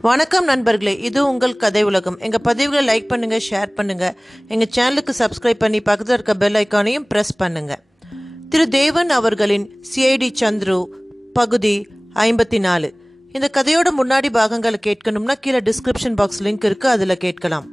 வணக்கம் நண்பர்களே இது உங்கள் கதை உலகம். எங்கள் பதிவுகளை லைக் பண்ணுங்கள் ஷேர் பண்ணுங்கள் எங்கள் சேனலுக்கு சப்ஸ்கிரைப் பண்ணி பக்கத்தில் இருக்க பெல் ஐக்கானையும் ப்ரெஸ் பண்ணுங்கள் திரு தேவன் அவர்களின் சிஐடி சந்துரு பகுதி ஐம்பத்தி நாலு இந்த கதையோட முன்னாடி பாகங்களை கேட்கணும்னா கீழே டிஸ்கிரிப்ஷன் பாக்ஸ் லிங்க் இருக்குது அதில் கேட்கலாம்.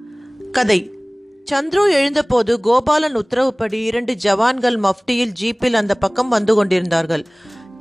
கதை. சந்துரு எழுந்தபோது கோபாலன் உத்தரவுப்படி இரண்டு ஜவான்கள் மஃப்டியில் ஜீப்பில் அந்த பக்கம் வந்து கொண்டிருந்தார்கள்.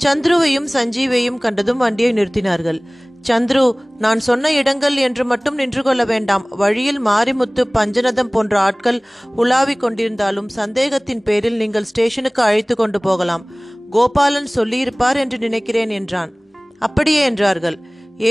சந்துருவையும் சஞ்சீவையும் கண்டதும் வண்டியை நிறுத்தினார்கள். சந்துரு நான் சொன்ன இடங்கள் என்று மட்டும் நின்று கொள்ள வேண்டாம். வழியில் மாரிமுத்து பஞ்சநதம் போன்ற ஆட்கள் உலாவிக் கொண்டிருந்தாலும் சந்தேகத்தின் பேரில் நீங்கள் ஸ்டேஷனுக்கு அழைத்து கொண்டு போகலாம். கோபாலன் சொல்லியிருப்பார் என்று நினைக்கிறேன் என்றான். அப்படியே என்றார்கள்.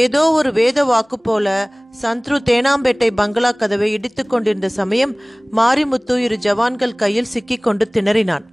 ஏதோ ஒரு வேத வாக்கு போல சந்துரு தேனாம்பேட்டை பங்களா கதவை இடித்துக் கொண்டிருந்த சமயம் மாரிமுத்து இரு ஜவான்கள் கையில் சிக்கிக் கொண்டு திணறினான்.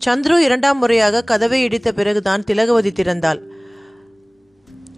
சந்துரு இரண்டாம் முறையாக கதவை இடித்த பிறகுதான் திலகவதி திறந்தாள்.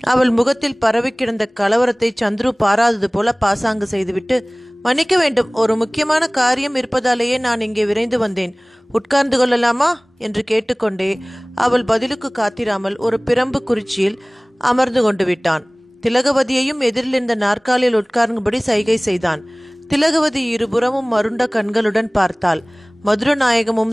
அவள் முகத்தில் பரவி கிடந்த கலவரத்தை சந்துரு பாராதது போல பாசாங்கு செய்துவிட்டு மன்னிக்க வேண்டும் ஒரு முக்கியமான காரியம் இருப்பதாலேயே நான் இங்கே விரைந்து வந்தேன். உட்கார்ந்து கொள்ளலாமா? என்று கேட்டுக்கொண்டே அவள் பதிலுக்கு காத்திராமல் ஒரு பிரம்பு குறிச்சியில் அமர்ந்து கொண்டு விட்டான். திலகவதியையும் எதிரில் இருந்த நாற்காலியில் உட்கார்ந்தபடி சைகை செய்தான். திலகவதி இருபுறமும் மருண்ட கண்களுடன் பார்த்தாள். மதுரநாயகமும்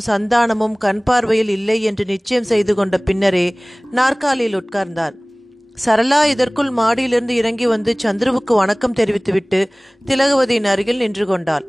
சந்தானமும் கண் பார்வையில் இல்லை என்று நிச்சயம் செய்து கொண்ட பின்னரே நாற்காலியில் உட்கார்ந்தார். சரளா இதற்குள் மாடியிலிருந்து இறங்கி வந்து சந்துருவுக்கு வணக்கம் தெரிவித்துவிட்டு திலகவதியின் அருகில் நின்று கொண்டாள்.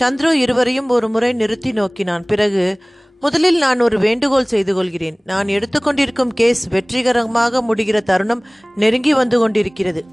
சந்துரு இருவரையும் ஒரு முறை நிறுத்தி நோக்கினான். பிறகு முதலில் நான் ஒரு வேண்டுகோள் செய்து கொள்கிறேன். நான் எடுத்துக்கொண்டிருக்கும் கேஸ் வெற்றிகரமாக முடிகிற தருணம் நெருங்கி வந்து கொண்டிருக்கிறது.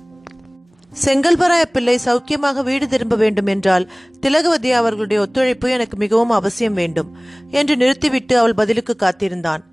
செங்கல்பராய பிள்ளை சௌக்கியமாக வீடு திரும்ப வேண்டும் என்றால் திலகவதி அவர்களுடைய ஒத்துழைப்பு எனக்கு மிகவும் அவசியம் வேண்டும் என்று நிறுத்திவிட்டு அவள் பதிலுக்கு காத்திருந்தான்.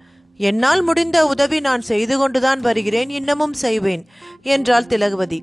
என்னால் முடிந்த உதவி நான் செய்து கொண்டுதான் வருகிறேன் இன்னமும் செய்வேன் என்றாள் திலகவதி.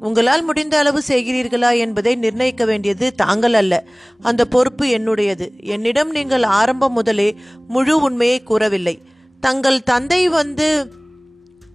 உங்களால் முடிந்த அளவு செய்கிறீர்களா என்பதை நிர்ணயிக்க வேண்டியது தாங்கள் அல்ல அந்த பொறுப்பு என்னுடையது. என்னிடம் நீங்கள் ஆரம்பம் முதலே முழு உண்மையை கூறவில்லை. தங்கள் தந்தை வந்து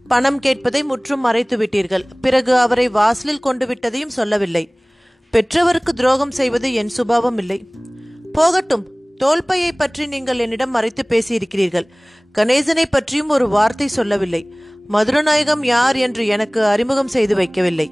பணம் கேட்பதை முற்றும் மறைத்து விட்டீர்கள் பிறகு அவரை வாசலில் கொண்டு விட்டதையும் சொல்லவில்லை. பெற்றவருக்கு துரோகம் செய்வது என் சுபாவம் இல்லை. போகட்டும் தோல்பையை பற்றி நீங்கள் என்னிடம் மறைத்து பேசியிருக்கிறீர்கள். கணேசனை பற்றியும் ஒரு வார்த்தை சொல்லவில்லை. மதுரநாயகம் யார் என்று எனக்கு அறிமுகம் செய்து வைக்கவில்லை.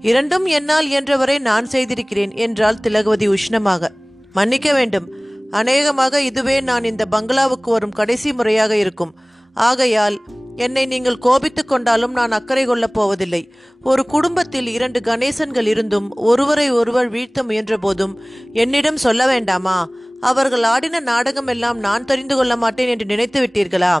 இரண்டும் என்னால் என்றவரை நான் செய்திருக்கிறேன் என்றால் திலகவதி உஷ்ணமாக. மன்னிக்க வேண்டும். அநேகமாக இதுவே நான் இந்த பங்களாவுக்கு வரும் கடைசி முறையாக இருக்கும். ஆகையால் என்னை நீங்கள் கோபித்துக் கொண்டாலும் நான் அக்கறை கொள்ளப் போவதில்லை. ஒரு குடும்பத்தில் இரண்டு கணேசன்கள் இருந்தும் ஒருவரை ஒருவர் வீழ்த்த முயன்ற போதும் என்னிடம் சொல்ல வேண்டாமா? அவர்கள் ஆடின நாடகம் எல்லாம் நான் தெரிந்து கொள்ள மாட்டேன் என்று நினைத்து விட்டீர்களா?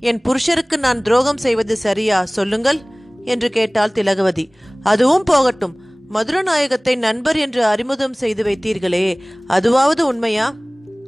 என் புருஷருக்கு நான் துரோகம் செய்வது சரியா? சொல்லுங்கள் என்று கேட்டாள் திலகவதி. அதுவும் போகட்டும். மதுரநாயகத்தை நண்பர் என்று அறிமுகம் செய்து வைத்தீர்களே அதுவாவது உண்மையா?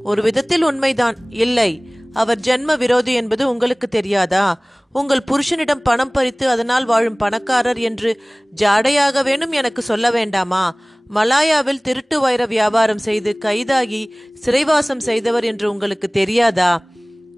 ஒரு விதத்தில் உண்மைதான். இல்லை அவர் ஜென்ம விரோதி என்பது உங்களுக்கு தெரியாதா? உங்கள் புருஷனிடம் பணம் பறித்து அதனால் வாழும் பணக்காரர் என்று ஜாடையாக வேணும் எனக்கு சொல்ல வேண்டாமா? மலாயாவில் திருட்டு வைர வியாபாரம் செய்து கைதாகி சிறைவாசம் செய்தவர் என்று உங்களுக்கு தெரியாதா?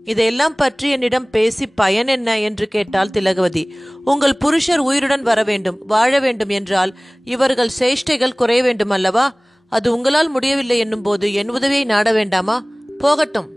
இதையெல்லாம் பற்றி என்னிடம் பேசி பயன் என்ன என்று கேட்டால் திலகவதி. உங்கள் புருஷர் உயிருடன் வர வேண்டும் வாழ வேண்டும் என்றால் இவர்கள் சேஷ்டைகள் குறைய வேண்டும் அல்லவா? அது உங்களால் முடியவில்லை என்னும் போது என் உதவியை நாட வேண்டாமா? போகட்டும்.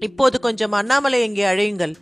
இப்போது கொஞ்சம் அண்ணாமலை இங்கே அழையுங்கள்.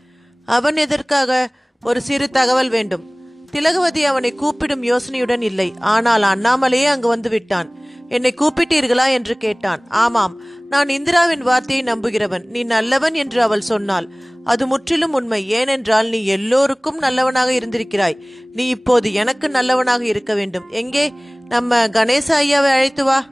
அவன் எதற்காக? ஒரு சிறு தகவல் வேண்டும். திலகவதி அவனை கூப்பிடும் யோசனையுடன் இல்லை. ஆனால் அண்ணாமலையே அங்கு வந்து விட்டான் என்னை கூப்பிட்டீர்களா? என்று கேட்டான். ஆமாம். நான் இந்திராவின் வார்த்தையை நம்புகிறவன். நீ நல்லவன் என்று அவள் சொன்னாள். அது முற்றிலும் உண்மை. ஏனென்றால் நீ எல்லோருக்கும் நல்லவனாக இருந்திருக்கிறாய். நீ இப்போது எனக்கு நல்லவனாக இருக்க வேண்டும். எங்கே? நம்ம கணேச ஐயாவை அழைத்து வா.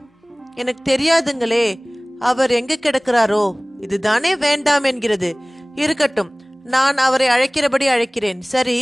எனக்கு தெரியாதுங்களே. அவர் எங்கே கிடக்கிறாரோ? இதுதானே வேண்டாம் என்கிறது. இருக்கட்டும். நான் அவரை அழைக்கிறபடி அழைக்கிறேன். சரி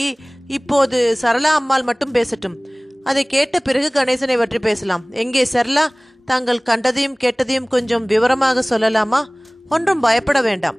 இப்போது சரளா அம்மாள் மட்டும் பேசட்டும். அதை கேட்ட பிறகு கணேசனை பற்றி பேசலாம். எங்கே சரளா? தாங்கள் கண்டதையும் கேட்டதையும் கொஞ்சம் விவரமாக சொல்லலாமா? ஒன்றும் பயப்பட வேண்டாம்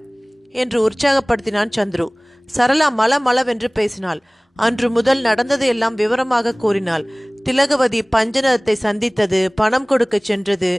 என்று உற்சாகப்படுத்தினான் சந்துரு. சரளா மல மலவென்று பேசினாள். அன்று முதல் நடந்ததையெல்லாம் விவரமாக கூறினாள். திலகவதி பஞ்சனத்தை சந்தித்தது பணம் கொடுக்க சென்றது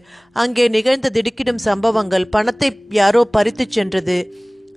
அங்கே நிகழ்ந்த திடுக்கிடும் சம்பவங்கள் பணத்தை யாரோ பறித்துச் சென்றது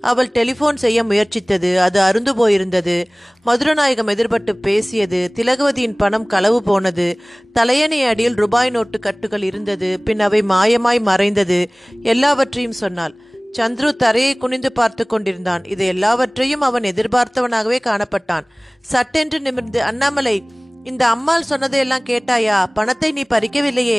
அவள் டெலிபோன் செய்ய முயற்சித்தது அது அருந்து போயிருந்தது. மதுரநாயகம் எதிர்பட்டு பேசியது திலகவதியின் பணம் களவு போனது. தலையணை அடியில் ரூபாய் நோட்டு கட்டுகள் இருந்தது பின் அவை மாயமாய் மறைந்தது. எல்லாவற்றையும் சொன்னாள். சந்துரு தரையை குனிந்து பார்த்து கொண்டிருந்தான். இது எல்லாவற்றையும் அவன் எதிர்பார்த்தவனாகவே காணப்பட்டான். சட்டென்று நிமிர்ந்து அண்ணாமலை இந்த அம்மாள் சொன்னதையெல்லாம் கேட்டாயா? பணத்தை நீ பறிக்கவில்லையே?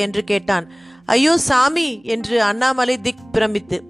என்று கேட்டான். ஐயோ சாமி! என்று அண்ணாமலை திக் பிரமித்து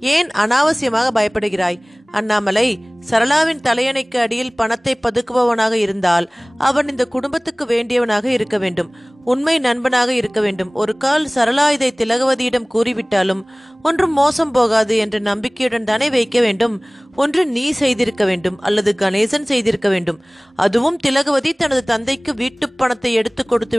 ஏன் அனாவசியமாக பயப்படுகிறாய்? அண்ணாமலை சரளாவின் தலையணைக்கு அடியில் பணத்தை பதுக்குபவனாக இருந்தால் அவன் இந்த குடும்பத்துக்கு வேண்டியவனாக இருக்க வேண்டும். உண்மை நண்பனாக இருக்க வேண்டும். ஒரு கால் சரளா இதை திலகவதியிடம் கூறிவிட்டாலும் ஒன்றும் மோசம் போகாது என்ற நம்பிக்கையுடன் தானே வைக்க வேண்டும். ஒன்று நீ செய்திருக்க வேண்டும் அல்லது கணேசன் செய்திருக்க வேண்டும். அதுவும் திலகவதி தனது தந்தைக்கு வீட்டுப் பணத்தை எடுத்து கொடுத்து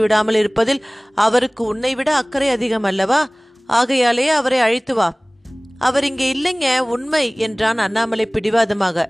விடாமல் இருப்பதில் அவருக்கு உன்னை விட அக்கறை அதிகம் அல்லவா? ஆகையாலே அவரை அழைத்து வா. அவர் இங்கே இல்லைங்க உண்மை என்றான் அண்ணாமலை பிடிவாதமாக.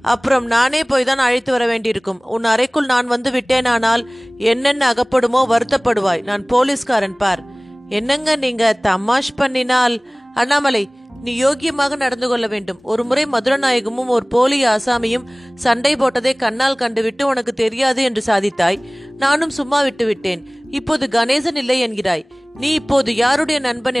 அப்புறம் நானே போய் தான் அழைத்து வர வேண்டியிருக்கும். உன் அறைக்குள் நான் வந்து விட்டேனானால் என்னென்ன அகப்படுமோ வருத்தப்படுவாய். நான் போலீஸ்காரன் பார். என்னங்க நீங்க தமாஷ் பண்ணினால்? அண்ணாமலை நீ யோக்கியமாக நடந்து கொள்ள வேண்டும். ஒரு முறை மதுரநாயகமும் ஒரு போலி ஆசாமியும் சண்டை போட்டதை கண்ணால் கண்டுவிட்டு உனக்கு தெரியாது என்று சாதித்தாய். நானும் சும்மா விட்டு விட்டேன். இப்போது கணேசன் இல்லை என்கிறாய். நீ இப்போது யாருடைய நண்பன்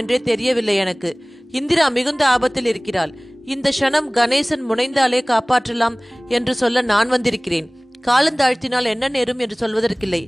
என்றே தெரியவில்லை எனக்கு. இந்திரா மிகுந்த ஆபத்தில் இருக்கிறாள். இந்த க்ஷணம் கணேசன் முனைந்தாலே காப்பாற்றலாம் என்று சொல்ல நான் வந்திருக்கிறேன். காலந்தாழ்த்தினால் என்ன நேரும் என்று சொல்வதற்கில்லை.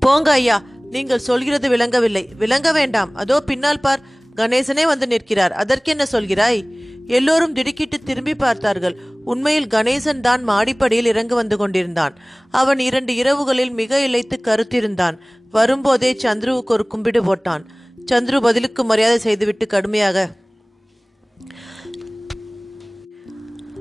போங்க ஐயா நீங்கள் சொல்கிறது விளங்கவில்லை. விளங்க வேண்டாம். அதோ பின்னால் பார் கணேசனே வந்து நிற்கிறார். அதற்கென்ன சொல்கிறாய்? எல்லோரும் திடுக்கிட்டு திரும்பி பார்த்தார்கள். உண்மையில் கணேசன் தான் மாடிப்படியில் இறங்கு வந்து கொண்டிருந்தான். அவன் இரண்டு இரவுகளில் மிக இழைத்து கருத்திருந்தான். வரும்போதே சந்துருவுக்கு ஒரு கும்பிடு போட்டான். சந்துரு பதிலுக்கு மரியாதை செய்துவிட்டு கடுமையாக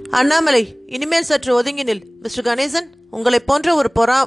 அண்ணாமலை இனிமேல் சற்று ஒதுங்கி நில். மிஸ்டர் கணேசன் உங்களைப் போன்ற ஒரு பொறா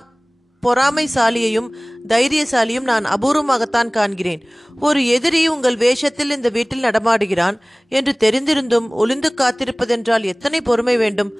பொறாமைசாலியையும் தைரியசாலியும் நான் அபூர்வமாகத்தான் காண்கிறேன். ஒரு எதிரி உங்கள் வேஷத்தில் இந்த வீட்டில் நடமாடுகிறான் என்று தெரிந்திருந்தும் ஒளிந்து காத்திருப்பதென்றால் எத்தனை பொறுமை வேண்டும்?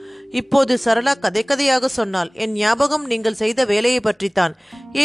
இப்போது சரளா கதை கதையாக சொன்னால் என் ஞாபகம் நீங்கள் செய்த வேலையை பற்றித்தான்.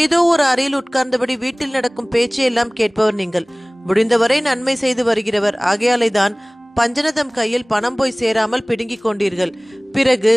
ஏதோ ஒரு அறையில் உட்கார்ந்தபடி வீட்டில் நடக்கும் பேச்சையெல்லாம் கேட்பவர் நீங்கள். முடிந்தவரை நன்மை செய்து வருகிறவர். ஆகையாலே தான் பஞ்சனதம் கையில் பணம் போய் சேராமல் பிடுங்கிக் கொண்டீர்கள். பிறகு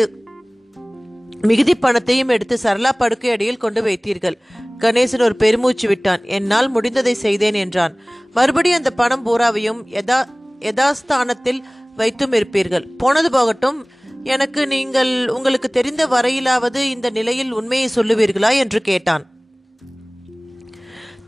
மிகுதி பணத்தையும் எடுத்து சரளா படுக்கை அடியில் கொண்டு வைத்தீர்கள். கணேசன் ஒரு பெருமூச்சு விட்டான். என்னால் முடிந்ததை செய்தேன் என்றான். மறுபடி அந்த பணம் பூராவையும் யதா யதாஸ்தானத்தில் வைத்தும் இருப்பீர்கள். போனது போகட்டும். எனக்கு நீங்கள் உங்களுக்கு தெரிந்த வரையிலாவது இந்த நிலையில் உண்மையை சொல்லுவீர்களா என்று கேட்டான்.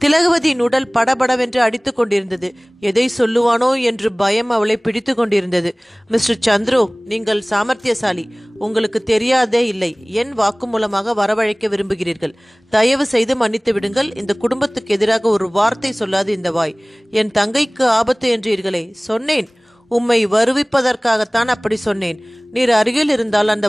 திலகவதியின் உடல் படபடவென்று அடித்து கொண்டிருந்தது. எதை சொல்லுவானோ? என்று பயம் அவளை பிடித்து கொண்டிருந்தது. மிஸ்டர் சந்துரு நீங்கள் சாமர்த்தியசாலி. உங்களுக்கு தெரியாதே இல்லை. என் வாக்கு மூலமாக வரவழைக்க விரும்புகிறீர்கள். தயவு செய்து மன்னித்து விடுங்கள். இந்த குடும்பத்துக்கு எதிராக ஒரு வார்த்தை சொல்லாது இந்த வாய். என் தங்கைக்கு ஆபத்து என்றீர்களே. சொன்னேன். உம்மை வருவிப்பதற்காகத்தான் அப்படி சொன்னேன். நீர் அருகில் இருந்தால் அந்த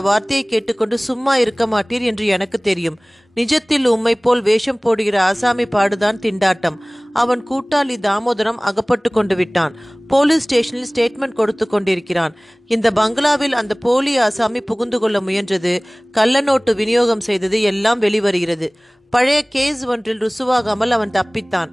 வார்த்தையை கேட்டுக்கொண்டு சும்மா இருக்க மாட்டீர் என்று எனக்கு தெரியும். நிஜத்தில் உம்மை போல் வேஷம் போடுகிற ஆசாமி பாடுதான் திண்டாட்டம். அவன் கூட்டாளி தாமோதரம் அகப்பட்டு கொண்டு விட்டான். போலீஸ் ஸ்டேஷனில் ஸ்டேட்மெண்ட் கொடுத்து கொண்டிருக்கிறான். இந்த பங்களாவில் அந்த போலி ஆசாமி புகுந்து கொள்ள முயன்றது கள்ள நோட்டு விநியோகம் செய்தது எல்லாம் வெளிவருகிறது. பழைய கேஸ் ஒன்றில் ருசுவாகாமல் அவன் தப்பித்தான்.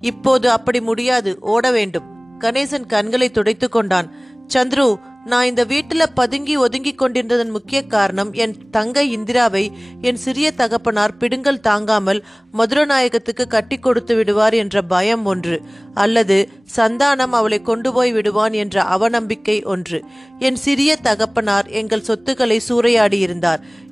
இப்போது அப்படி முடியாது ஓட வேண்டும். கணேசன் கண்களை துடைத்து கொண்டான். சந்துரு நான் இந்த வீட்டில் பதுங்கி ஒதுங்கி கொண்டிருந்ததன் முக்கிய காரணம் என் தங்கை இந்திராவை என் சிறிய தகப்பனார் பிடுங்கல் தாங்காமல் மதுரநாயகத்துக்கு கட்டி கொடுத்து விடுவார் என்ற பயம் ஒன்று அல்லது சந்தானம் அவளை கொண்டு போய் விடுவான் என்ற அவநம்பிக்கை ஒன்று. என் சிறிய தகப்பனார் எங்கள் சொத்துக்களை சூறையாடியிருந்தார்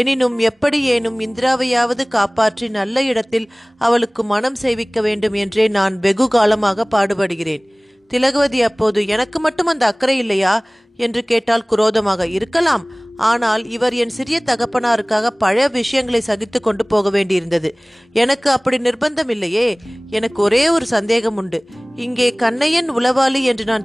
எனினும் எப்படி ஏனும் இந்திராவையாவது காப்பாற்றி நல்ல இடத்தில் அவளுக்கு மனம் செய்விக்க வேண்டும் என்றே நான் வெகு காலமாக பாடுபடுகிறேன். திலகவதி அப்போது எனக்கு மட்டும் அந்த அக்கறை இல்லையா? என்று கேட்டால் குரோதமாக இருக்கலாம். ஆனால் இவர் என் சிறிய தகப்பனாருக்காக பழைய விஷயங்களை சகித்து கொண்டு போக வேண்டியிருந்தது. எனக்கு அப்படி நிர்பந்தம் இல்லையே. எனக்கு ஒரே ஒரு சந்தேகம் உண்டு. இங்கே கண்ணையன் உளவாளி என்று நான்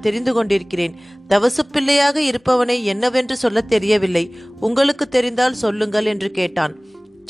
தெரிந்து கொண்டிருக்கிறேன். தவசு பிள்ளையாக இருப்பவனை என்னவென்று சொல்ல தெரியவில்லை. உங்களுக்கு தெரிந்தால் சொல்லுங்கள் என்று கேட்டான்.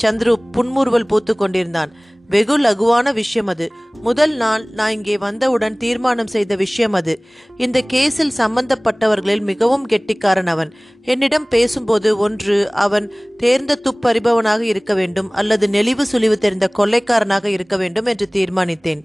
சந்துரு புன்முறுவல் பூத்து கொண்டிருந்தான். வெகு லகுவான விஷயம் அது. முதல் நாள் நான் இங்கே வந்தவுடன் தீர்மானம் செய்த விஷயம் அது. இந்த கேஸில் சம்பந்தப்பட்டவர்களில் மிகவும் கெட்டிக்காரன் அவன். என்னிடம் பேசும்போது ஒன்று அவன் தேர்ந்த துப்பறிபவனாக இருக்க வேண்டும் அல்லது நெளிவு சுழிவு தெரிந்த கொள்ளைக்காரனாக இருக்க வேண்டும் என்று தீர்மானித்தேன்.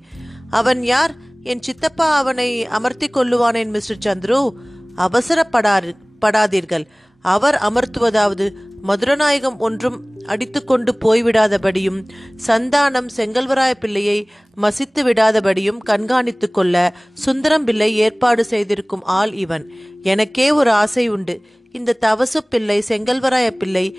அவன் யார்? என் சித்தப்பா அவனை அமர்த்தி கொள்ளுவானேன் மிஸ்டர் சந்துரு? அவசரப்படாரு படாதீர்கள். அவர் அமர்த்துவதாவது. மதுரநாயகம் ஒன்றும் அடித்துக்கொண்டு போய்விடாதபடியும் சந்தானம் செங்கல்வராய பிள்ளையை மசித்து விடாதபடியும் கண்காணித்துக் கொள்ள சுந்தரம் பிள்ளை ஏற்பாடு செய்திருக்கும் ஆள் இவன். எனக்கே ஒரு ஆசை உண்டு. இந்த தவசு பிள்ளை செங்கல்வராய பிள்ளை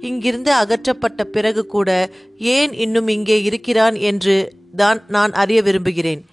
இங்கிருந்து அகற்றப்பட்ட பிறகு கூட ஏன் இன்னும் இங்கே இருக்கிறான் என்று தான் நான் அறிய விரும்புகிறேன்.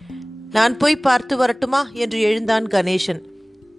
நான் போய் பார்த்து வரட்டுமா? என்று எழுந்தான் கணேசன்.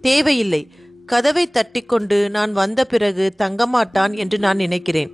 தேவையில்லை. கதவை தட்டிக்கொண்டு நான் வந்த பிறகு தங்கமாட்டான் என்று நான் நினைக்கிறேன்.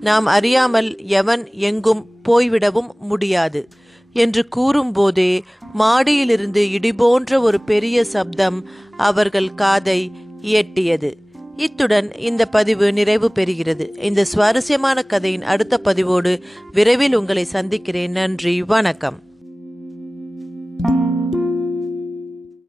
நாம் அறியாமல் எவன் எங்கும் போய்விடவும் முடியாது என்று கூறும்போதே மாடியிலிருந்து இடிபோன்ற ஒரு பெரிய சப்தம் அவர்கள் காதை இயட்டியது இத்துடன் இந்த பதிவு நிறைவு பெறுகிறது. இந்த சுவாரஸ்யமான கதையின் அடுத்த பதிவோடு விரைவில் உங்களை சந்திக்கிறேன். நன்றி வணக்கம்.